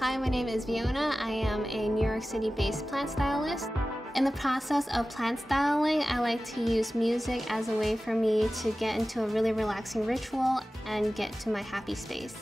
Hi, my name is Vionna. I am a New York City-based plant stylist. In the process of plant styling, I like to use music as a way for me to get into a really relaxing ritual and get to my happy space.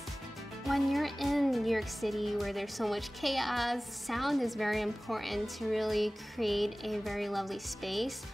When you're in New York City where there's so much chaos, sound is very important to really create a very lovely space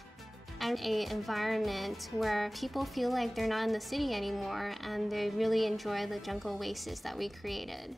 and a environment where people feel like they're not in the city anymore and they really enjoy the jungle oasis that we created.